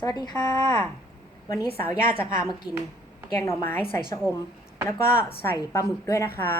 สวัสดีค่ะ วันนี้สาวย่าจะพามากิน แกงหน่อไม้ใส่ชะอม แล้วก็ใส่ปลาหมึกด้วยนะคะ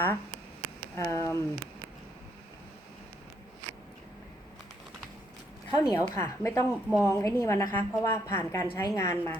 เข้าวเหนียวค่ะ ไม่ต้องมองไอ้นี่มันนะคะ เพราะว่าผ่านการใช้งานมา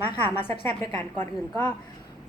มาค่ะมาแซ่บๆด้วยกันก่อนอื่นก็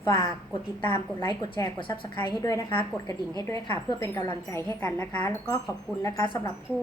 ฝากกดติดตามกดไลค์กดแชร์กด subscribe ให้ด้วยนะคะ กดกระดิ่งให้ด้วยค่ะ เพื่อเป็นกำลังใจให้กันนะคะ แล้วก็ขอบคุณนะคะสำหรับผู้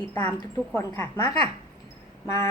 ติดตามทุกๆ คนค่ะมาค่ะ มา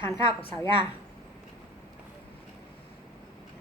ทานข้าวกับสาวย่า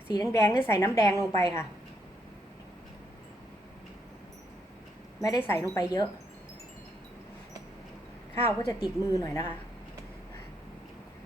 สีแดงๆนี่ใส่น้ำแดงลงไปค่ะ ไม่ได้ใส่ลงไปเยอะ ข้าวก็จะติดมือหน่อยนะคะ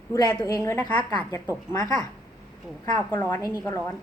ดูแลตัวเองเลยนะคะ อากาศอย่าตกมาค่ะโอ้ข้าวก็ร้อนไอ้นี่ก็ร้อน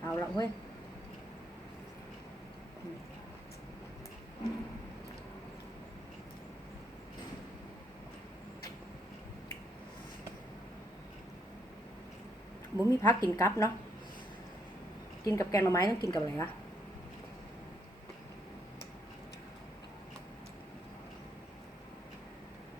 เอาละเว้ย บุมีพักกินกับเนาะกินกับแกงหน่อไม้ต้องกินกับอะไรคะ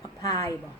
ผักพายบ่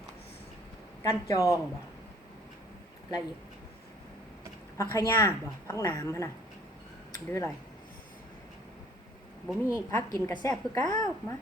ก้านจองบ่อะไรอีกผักขย่าบ่ผักหนามพนะหรืออะไรบ่มีพักกินกระแซบคือก้าวมา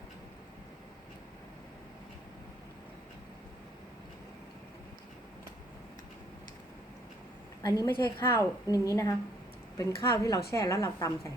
อันนี้ไม่ใช่ข้าวอย่างนี้นะคะ เป็นข้าวที่เราแช่แล้วเราตำใส่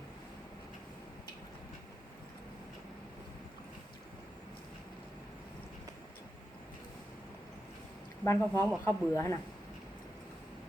บ้านเขาฟ้องบอกข้าวเบื่อนะ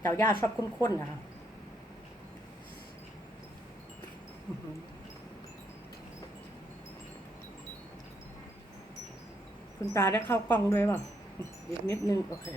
เจ้าย่าชอบข้นๆนะคะคุณตาได้เข้ากล้องด้วยป่ะอีกนิดนึง โอเค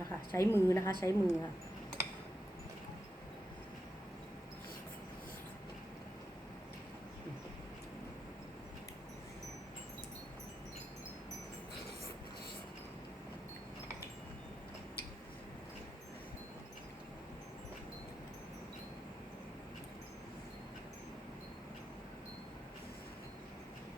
นะคะ ใช้มือนะคะ ใช้มือค่ะ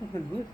อื้อหือ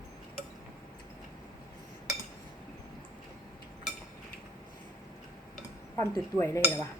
ความตุ่ยๆเลยเหรอวะ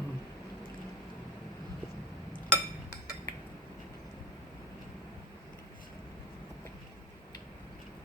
ม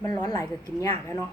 มันร้อนไหลายก็กินยากแล้วเนาะ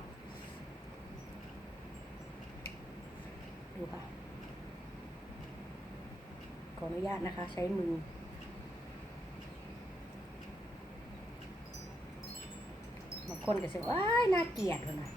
ดูค่ะ ขออ นุญาตนะคะ ใช้มือบางคนก็จะว้ายน่าเกลียดเลยนะ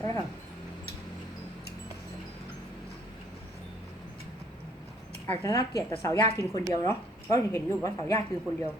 เอออาจจะน่าเกลียดแต่สาวยากกินคนเดียวเนาะก็เห็นอยู่ว่าสาวยากกินคนเดียว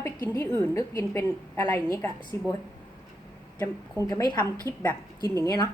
าไปกินที่อื่นหรือกินเป็นอะไรอย่างนี้กะซีโบจะคงจะไม่ทำคลิปแบบกินอย่างเงี้เนาะ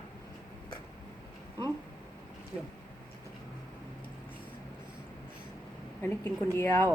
อันนี้กินคนเดียว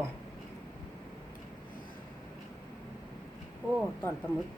โอ้ ตอนปลาหมึก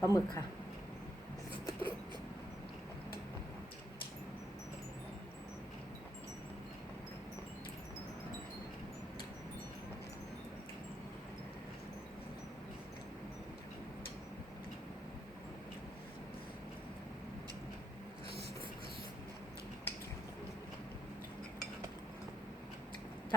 ปลาหมึกค่ะ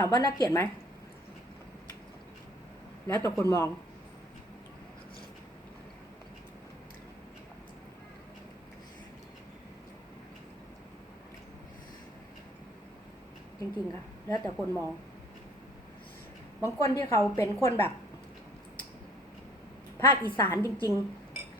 ถามว่าน่าเกลียดไหม แล้วแต่คนมอง จริงๆค่ะ แล้วแต่คนมอง บางคนที่เขาเป็นคนแบบ ภาคอีสานจริง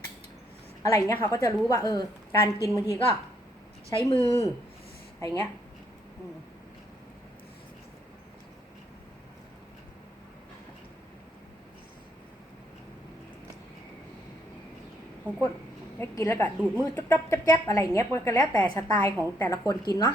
ๆ อะไรเงี้ยเขาก็จะรู้ว่า เออ การกินบางทีก็ใช้มือ อะไรเงี้ย อืม บางคนก็กินแล้วก็ดูดมือจุ๊บจับจับจับอะไรอย่างเงี้ยมันก็แล้วแต่สไตล์ของแต่ละคนกินเนาะ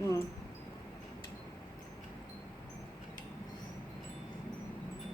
อืม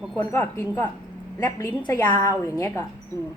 บางคนก็กินก็แลบลิ้นซะยาวอย่างเงี้ยก็ อืม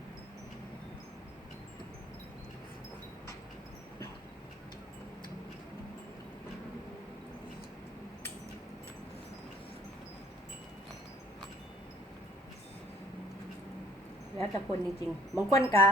แล้วแต่คนจริงๆ บางคนก็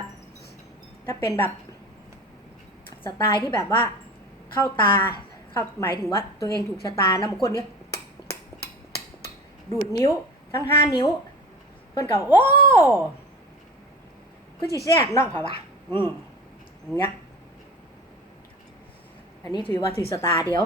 ถ้าเป็นแบบสไตล์ที่แบบว่าเข้าตาเข้าหมายถึงว่าตัวเองถูกชะตานะบางคนเนี่ยดูดนิ้วทั้งห้านิ้วเพื่อนก็โอ้คือจีแซ่บเนาะค่ะวะอืมอย่างเงี้ยอันนี้ถือว่าถือสตาเดียว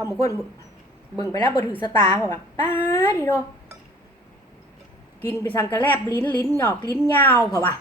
เขาบางคนเบิ่งไปแล้วบ่ถือสตาร์เขาแบบป้าดิโดกินไปสังกะแลบลิ้นลิ้นหยอกลิ้นยาวเพราะว่า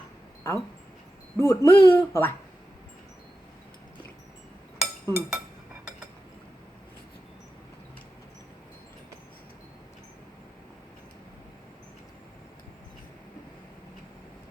เอาดูดมือเพราะว่าอืม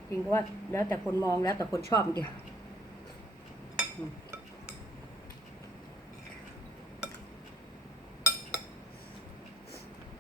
จริงก็ว่าแล้วแต่คนมองแล้วแต่คนชอบจริงอื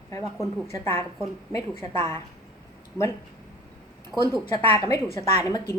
แปลว่าคนถูกชะตากับคนไม่ถูกชะตา เหมือนคนถูกชะตากับไม่ถูกชะตาเนี่ยมากิน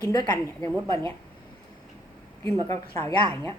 กินด้วยกันเนี่ยอย่างมดวันเนี้ย กินมากับสาวย่าอย่างเงี้ย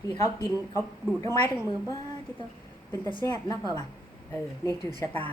ที่เขากินเขาดูดทั้งไม้ทั้งมือบ้าที่ตัวเป็นตะแซบนะเพื่อว่าเออในถูกชะตา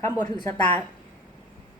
คำบถูกชะตา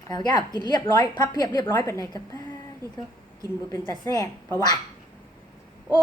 สาวย่ากินเรียบร้อยพับเพียบเรียบร้อยเป็นไงกับบ้าที่เขากินบเป็นตะแซบเพราะว่าโอ้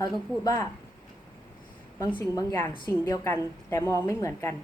เขาต้องพูดว่า บางสิ่งบางอย่างสิ่งเดียวกัน แต่มองไม่เหมือนกัน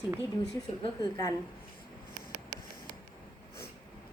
สิ่งที่ดีที่สุดก็คือการ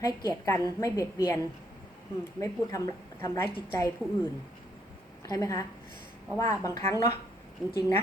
ให้เกียรติกันไม่เบียดเบียน ไม่พูดทำทำร้ายจิตใจผู้อื่นใช่ไหมคะ เพราะว่าบางครั้งเนาะจริง ๆ นะ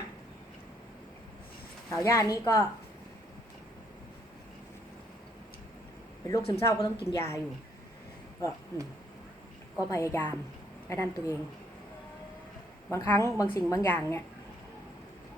สาวย่านี่ก็ เป็นโรคซึมเศร้าก็ต้องกินยาอยู่ ก็ก็พยายามกระดันตัวเอง บางครั้งบางสิ่งบางอย่างเนี่ย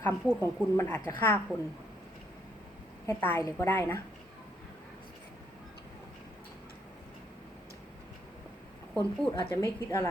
คำพูดของคุณมันอาจจะฆ่าคน ให้ตายเลยก็ได้นะ คนพูดอาจจะไม่คิดอะไร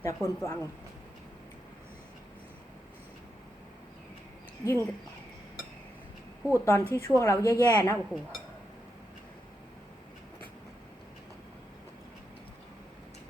แต่คนฟัง ยิ่ง พูดตอนที่ช่วงเราแย่ๆนะโอ้โห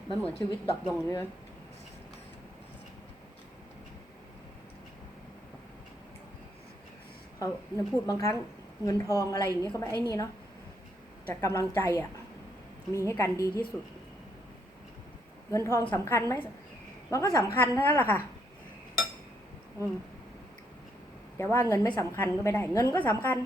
มันเหมือนชีวิตดอกยงเลยเขาพูดบางครั้งเงินทองอะไรอย่างเงี้ยก็ไม่ไอ้นี่เนาะแต่กำลังใจอะ่ะ มีให้กันดีที่สุด เงินทองสำคัญไหมมันก็สำคัญเท่านั้นแหละค่ะ อืมแต่ว่าเงินไม่สำคัญก็ไม่ได้ เงินก็สำคัญ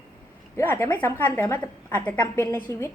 หรืออาจจะไม่สำคัญแต่ว่าอาจจะจำเป็นในชีวิต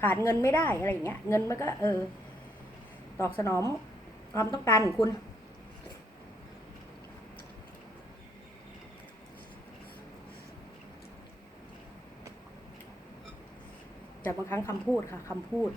ขาดเงินไม่ได้อะไรอย่างเงี้ย เงินมันก็ เออ ตอบสนองความต้องการของคุณ แต่บางครั้งคำพูดค่ะคำพูด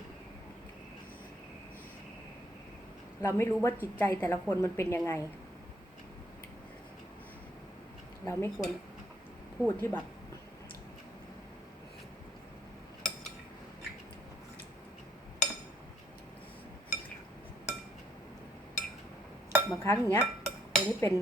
เราไม่รู้ว่าจิตใจแต่ละคนมันเป็นยังไง เราไม่ควรพูดที่แบบบางครั้งอย่างเงี้ยอันนี้เป็น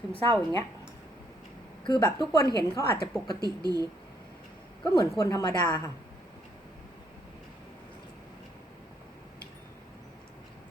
ซึมเศร้าอย่างเงี้ย คือแบบทุกคนเห็นเขาอาจจะปกติดี ก็เหมือนคนธรรมดาค่ะ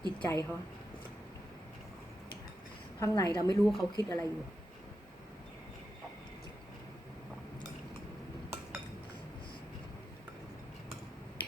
จิตใจเขาข้างในเราไม่รู้เขาคิดอะไรอยู่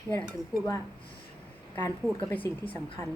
เนี่ยแหละถึงพูดว่า การพูดก็เป็นสิ่งที่สำคัญ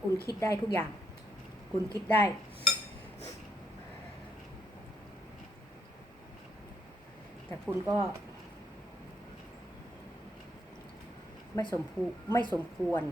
คุณคิดได้ทุกอย่าง คุณคิดได้ แต่คุณก็ ไม่สมภูไม่สมควร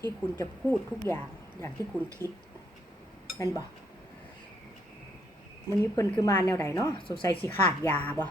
ที่คุณจะพูดทุกอย่างอย่างที่คุณคิดมันบอกวันนี้เพิ่นคือมาแนวไหนเนาะสงสัยสิขาดยาบ่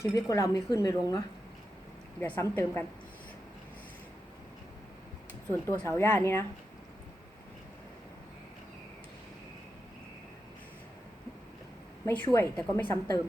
ชีวิตคนเรามีขึ้นไม่ลงเนาะอย่าซ้ำเติมกัน ส่วนตัวสาวย่านี่นะ ไม่ช่วยแต่ก็ไม่ซ้ำเติม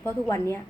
เพราะทุกวันเนี้ย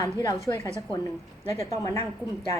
การที่เราช่วยใครสักคนหนึ่งแล้วจะต้องมานั่งกุ้มใจ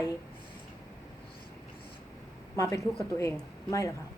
มาเป็นทุกข์กับตัวเองไม่หรอกค่ะ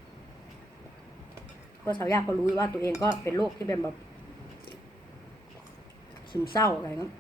ก็สาวยากก็รู้ว่าตัวเองก็เป็นโรคที่เป็นแบบซึมเศร้าอะไรเนาะ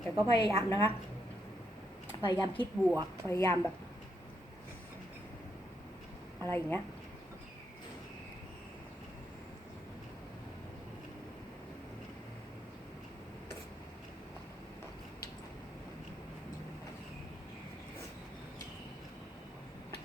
แต่ก็พยายามนะคะ พยายามคิดบวก พยายามแบบ อะไรอย่างเงี้ย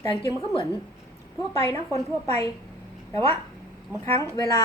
แต่จริงมันก็เหมือนทั่วไปนะคนทั่วไป แต่ว่าบางครั้งเวลา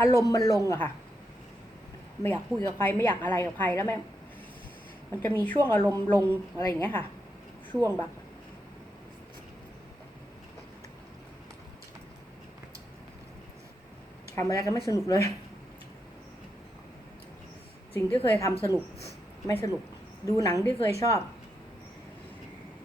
อารมณ์มันลงอะค่ะ ไม่อยากคุยกับใครไม่อยากอะไรกับใครแล้วแม่มันจะมีช่วงอารมณ์ลงอะไรอย่างเงี้ยค่ะ ช่วงแบบทำอะไรก็ไม่สนุกเลย สิ่งที่เคยทำสนุก ไม่สนุก ดูหนังที่เคยชอบ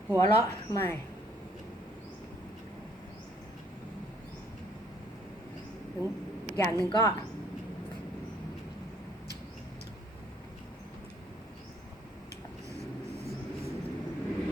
หัวเราะไม่ ถึง อย่างหนึ่งก็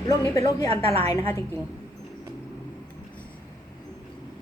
โรคนี้เป็นโรคที่อันตรายนะคะ จริงๆ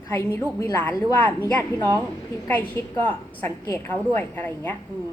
ใครมีลูกมีหลานหรือว่ามีญาติพี่น้องที่ใกล้ชิดก็สังเกตเขาด้วยอะไรอย่างเงี้ย อืม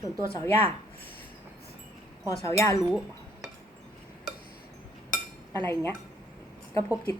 ส่วนตัวสาวย่า พอสาวย่ารู้ อะไรอย่างเงี้ย ก็พบจิต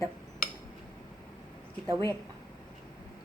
จิตเวช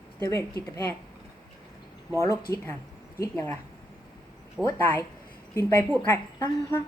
จิตเวชจิตแพทย์ หมอโรคจิตฮะจิตยังไงโอ้ตาย กินไปพูดใครอ้าวฮะ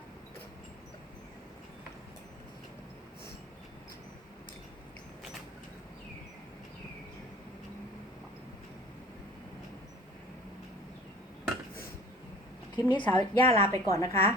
คลิปนี้สาวย่าลาไปก่อนนะคะ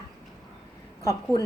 ขอบคุณ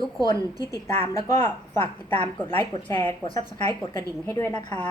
ทุกคนที่ติดตามแล้วก็ฝากติดตามกดไลค์กดแชร์กด subscribe กดกระดิ่งให้ด้วยนะคะ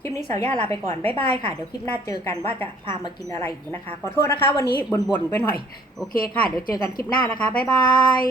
คลิปนี้สาวย่าลาไปก่อน บ๊ายบายค่ะ เดี๋ยวคลิปหน้าเจอกันว่าจะพามากินอะไรอีกนะคะ ขอโทษนะคะ วันนี้บ่นๆไปหน่อย โอเคค่ะ เดี๋ยวเจอกันคลิปหน้านะคะ บ๊ายบาย